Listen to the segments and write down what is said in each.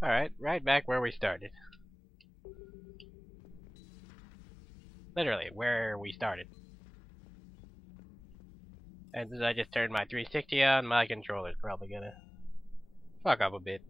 Alright, right back where we started. Literally, where we started. And since I just turned my 360 on, my controller's probably gonna fuck up a bit.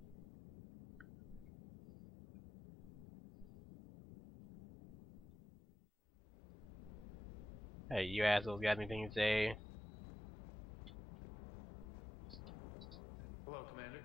Hey, you assholes got anything to say? Hello, Commander.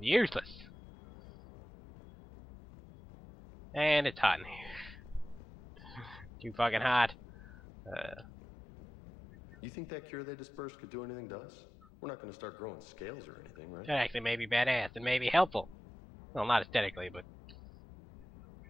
Useless. And it's hot in here. Too fucking hot. Uh, You think that cure they dispersed could do anything to us? We're not going to start growing scales or anything, right? that actually may be badass and may be helpful. Well, not aesthetically, but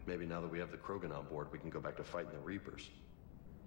Maybe now that we have the Krogan on board, we can go back to fighting the Reapers.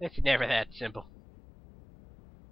it's never that simple.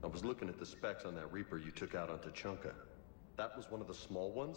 I was looking at the specs on that Reaper you took out on Tuchanka. That was one of the small ones?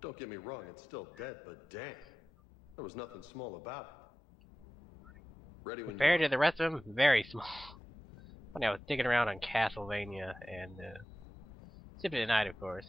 Don't get me wrong, it's still dead, but damn. There was nothing small about it. Ready Compared to the rest of them, very small. When I was digging around on Castlevania and uh, of the Night, of course,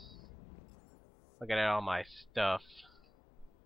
looking at all my stuff,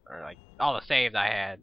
or like all the saves I had.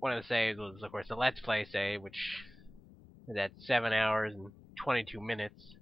One of the saves was, of course, the Let's Play save, which is at seven hours and 22 minutes.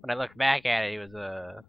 When I look back at it, it was uh,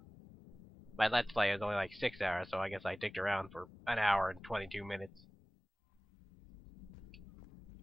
my Let's Play was only like six hours, so I guess I digged around for an hour and 22 minutes.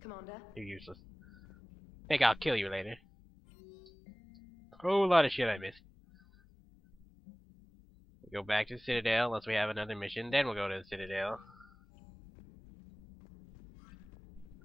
Commander, You're useless. Think I'll kill you later. Whole lot of shit I missed. Go back to Citadel unless we have another mission, then we'll go to the Citadel.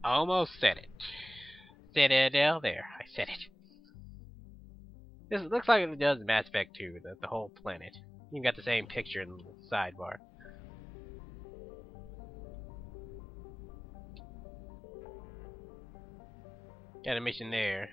Almost said it. Citadel, there, I said it. This looks like it does Mass Effect 2, the, the whole planet. You got the same picture in the sidebar. Got a mission there.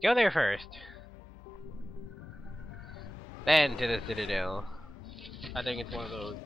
Go there first. Then to the Citadel. I think it's one of those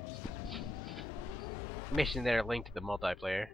missions that are linked to the multiplayer.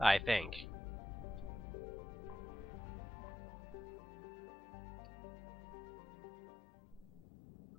I think.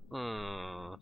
Hmm.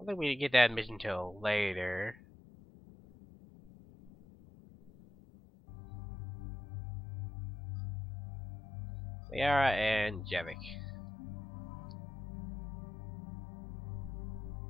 I think we get that mission till later. Liara and Javik.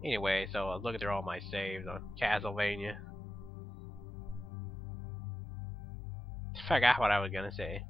Anyway, so I was looking through all my saves on Castlevania. Forgot what I was gonna say.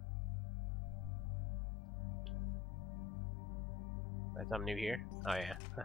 That's something new here? Oh yeah.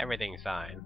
Everything's fine.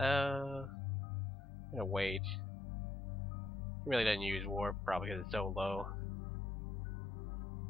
Uh, I'm gonna wait. He really doesn't use warp, probably because it's so low.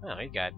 Oh, he got.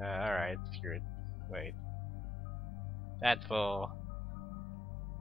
Uh, alright, screw it. Wait. That's full.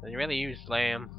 Does he really use slam?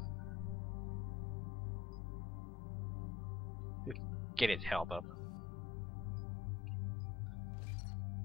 Get his help up.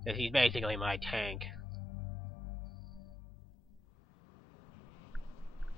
Because he's basically my tank.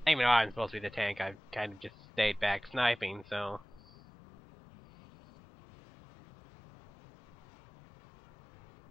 Even though I'm supposed to be the tank, I've kind of just stayed back sniping, so...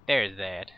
There's that.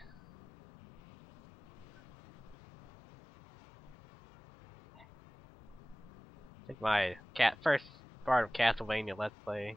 I think my cat first part of Castlevania Let's Play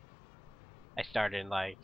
I started in like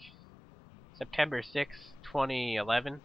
September 6, 2011.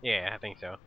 Yeah, I think so.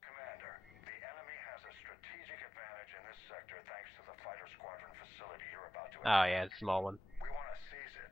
Commander, the enemy has a strategic advantage in this sector thanks to the fighter squadron facility you're about to Oh yeah, the small one. We want to seize it,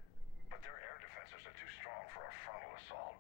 but their air defenses are too strong for a frontal assault.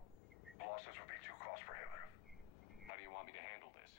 Losses would be too cost prohibitive. How do you want me to handle this?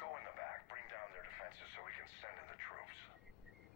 Go in the back, bring down their defenses so we can send in the troops.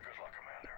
Good luck, Commander.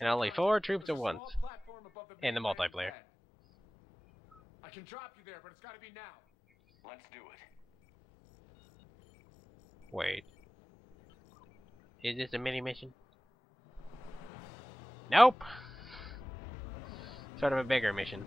And only four troops at once. In the multiplayer. I can drop you there, but it's gotta be now. Let's do it. Wait. Is this a mini mission? Nope. Sort of a bigger mission.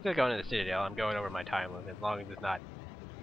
Still going to the Citadel. I'm going over my time limit as long as it's not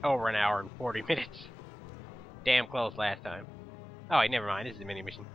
over an hour and 40 minutes. Damn close last time. Oh wait, never mind. This is a mini mission.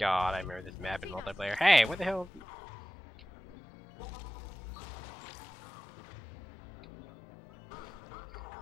God, I remember this map in multiplayer. Hey, what the hell?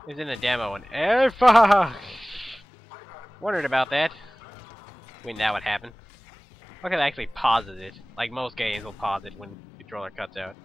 It was in the demo and eh, fuck! Wondered about that. When that would happen. Look at actually pauses it. Like most games will pause it when the controller cuts out.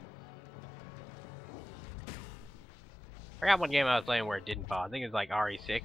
I forgot one game I was playing where it didn't pause. I think it was like RE6.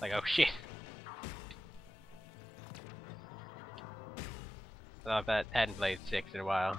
Like, oh shit. I hadn't played 6 in a while.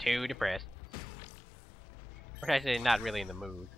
Too depressed. Or actually, not really in the mood.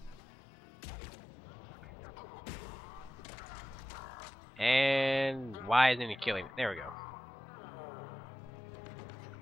And why isn't he killing? Me? There we go.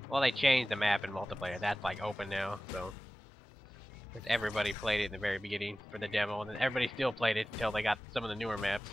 Well, they changed the map in multiplayer. That's like open now, so everybody played it in the very beginning for the demo, and then everybody still played it until they got some of the newer maps.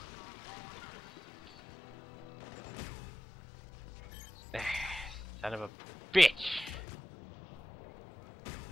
Son of a bitch!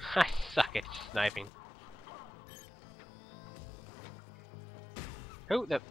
I suck at sniping. Who the...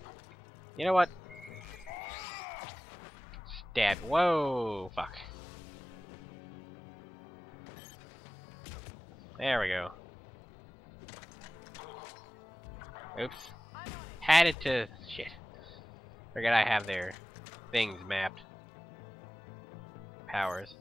You know what? Stab. Whoa! Fuck. There we go. Oops. Had it to... Shit. Forget I have their things mapped. Powers.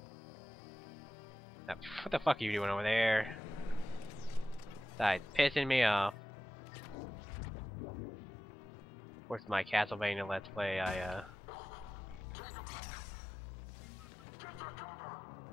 Now, what the fuck are you doing over there? That's pissing me off. Of course, my Castlevania Let's Play, I, uh...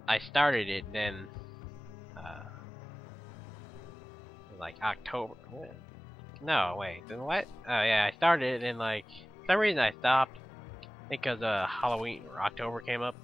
I started it, then... Uh... Like, October... No, wait, then what? Oh yeah, I started it and like, some reason I stopped. Because uh, Halloween or October came up.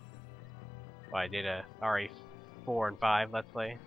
Well, I did a RE4 and 5 Let's Play.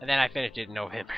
And then I finished it in November.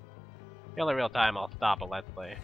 the only real time I'll stop a Let's Play.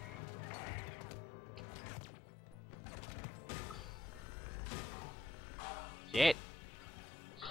Shit.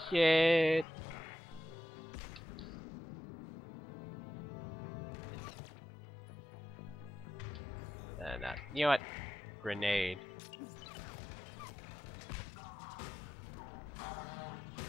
Shit. Uh, you know what? Grenade.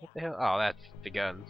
What the hell? Oh, that's the guns.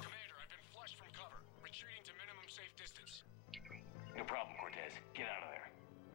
Commander, I've been flushed from cover. Retreating to minimum safe distance. No problem, Cortez. Get out of there.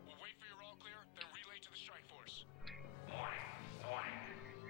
We'll wait for your all clear, then relay to the strike force. Warning. Warning.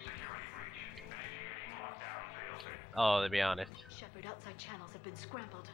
Security breach. Initiating lockdown failsafe. Oh, to be honest. Shepard, outside channels have been scrambled.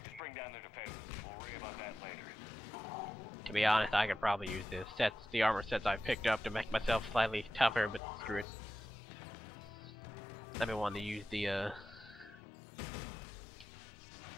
Just bring down their defenses. We'll worry about that later. To be honest, I could probably use the sets, the armor sets I picked up to make myself slightly tougher, but screw it. I've been wanting to use the, uh,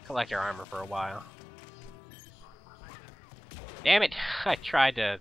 collector armor for a while. Damn it! I tried to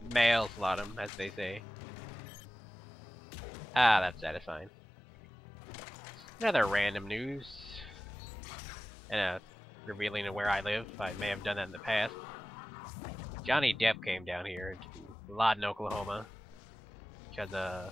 mail slot them, as they say. Ah, that's satisfying. Another random news. And uh, revealing of where I live. I may have done that in the past. Johnny Depp came down here to Lawton, Oklahoma, because uh,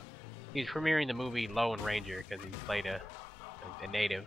he's premiering the movie Lone Ranger because he played a, a, a native.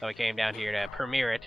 So he came down here to premiere it.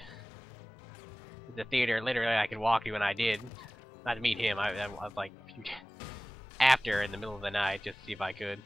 The theater, literally, I could walk to, and I did. Not to meet him. I, I was like after in the middle of the night just to see if I could.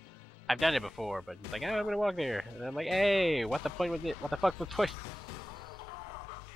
I've done it before, but he's like, oh, I'm gonna walk there, and I'm like, hey, what the point was it? What the fuck was point?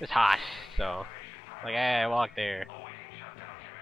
It's hot, so like, hey, I walked there.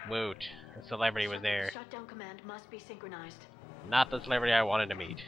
Woot. The celebrity was there. Shutdown command must be synchronized. Not the celebrity I wanted to meet.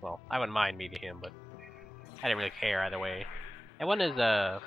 Well, I wouldn't mind meeting him, but I didn't really care either way. It wasn't as, uh,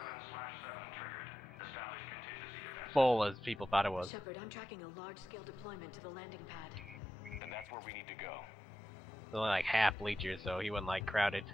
full as people thought it was. Shepard, I'm tracking a large-scale deployment to the landing pad. Then that's where we need to go. There's only like half bleachers, so he wasn't like crowded.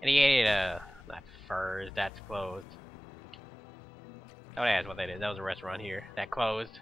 And he ate uh not furs, that's closed. Don't ask what that is. That was a restaurant here. That closed.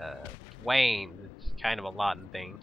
Uh Wayne's, it's kind of a Lawton thing.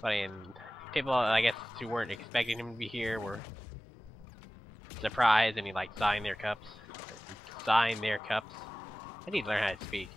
But in people I guess who weren't expecting him to be here were surprised and he like signed their cups. Signed their cups. I need to learn how to speak.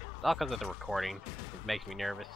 It's all because of the recording. It makes me nervous.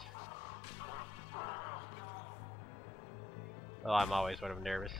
Well, I'm always sort of nervous.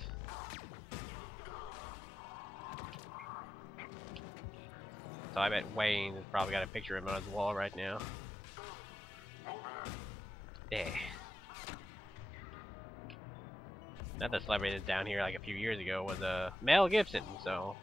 So I bet Wayne has probably got a picture of him on his wall right now. Yeah. Another celebrity that's down here like a few years ago was uh, Mel Gibson, so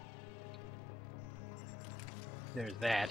there's that.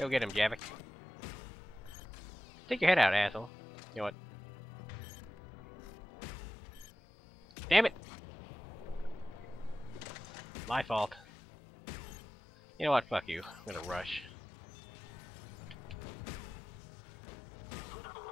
Go get him, Javik. Stick your head out, asshole. You know what? Damn it! My fault. You know what? Fuck you. I'm gonna rush.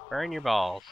Burn your balls.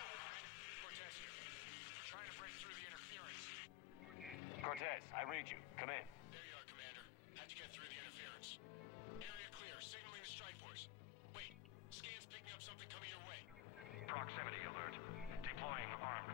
Cortez, I read you. Come in.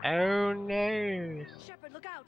Oh no! Shepard, look out!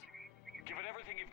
Give it everything you've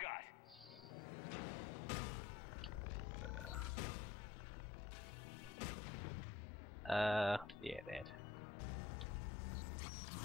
got. Uh, yeah, that.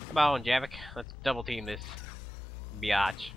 Come on, Javik. Let's double team this biatch.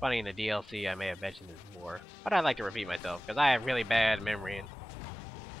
Funny in the DLC, I may have mentioned this before, but I like to repeat myself because I have really bad memory and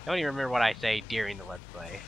don't even remember what I say during the let's play.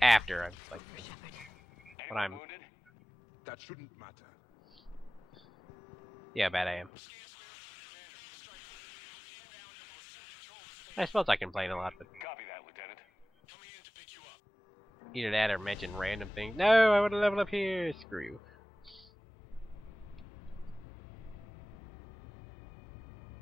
After I'm like, When I'm That shouldn't matter. yeah, bad I am. I suppose I complain a lot, but Copy that, Lieutenant. Coming in to pick you up. either that or mention random things. No, I want to level up here. Screw you.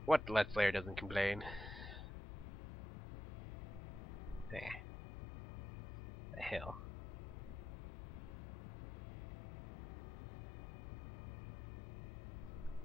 What Let's Player doesn't complain? Eh. The hell.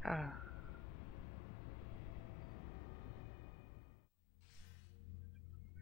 Ah.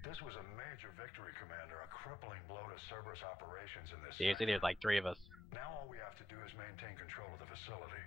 This was a major victory, Commander. A crippling blow to Cerberus operations in this. Seriously, there's like three of us. Now all we have to do is maintain control of the facility.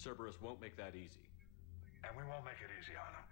Cerberus won't make that easy. And we won't make it easy on them.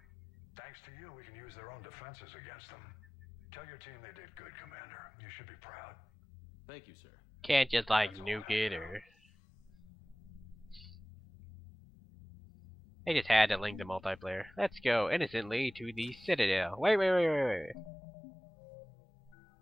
Thanks to you, we can use their own defenses against them. Tell your team they did good, Commander. You should be proud. Thank you, sir. Can't just like nuke it or. They just had to link the multiplayer. Let's go innocently to the Citadel. Wait, wait, wait, wait, wait.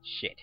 Shit.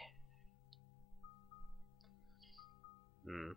Hmm.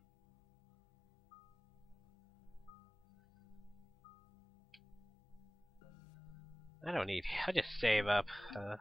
I don't need. I'll just save up. Uh,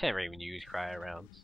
can't even use cryo rounds.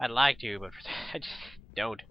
I'd like to, but I just don't.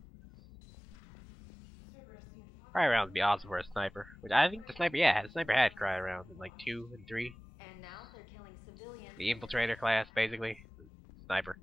Cryo rounds would be awesome for a sniper. Which I think the sniper, yeah, the sniper had cry rounds in like two and three. And now they're killing civilians. The infiltrator class, basically. Sniper.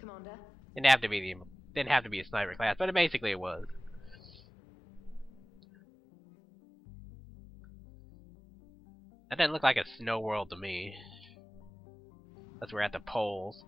Commander, Didn't have to be the didn't have to be a sniper class, but it basically it was. That didn't look like a snow world to me. Unless we're at the poles.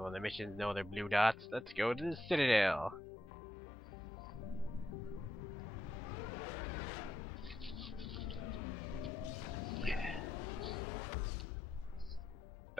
No other missions, no other blue dots. Let's go to the Citadel.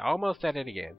Almost at it again.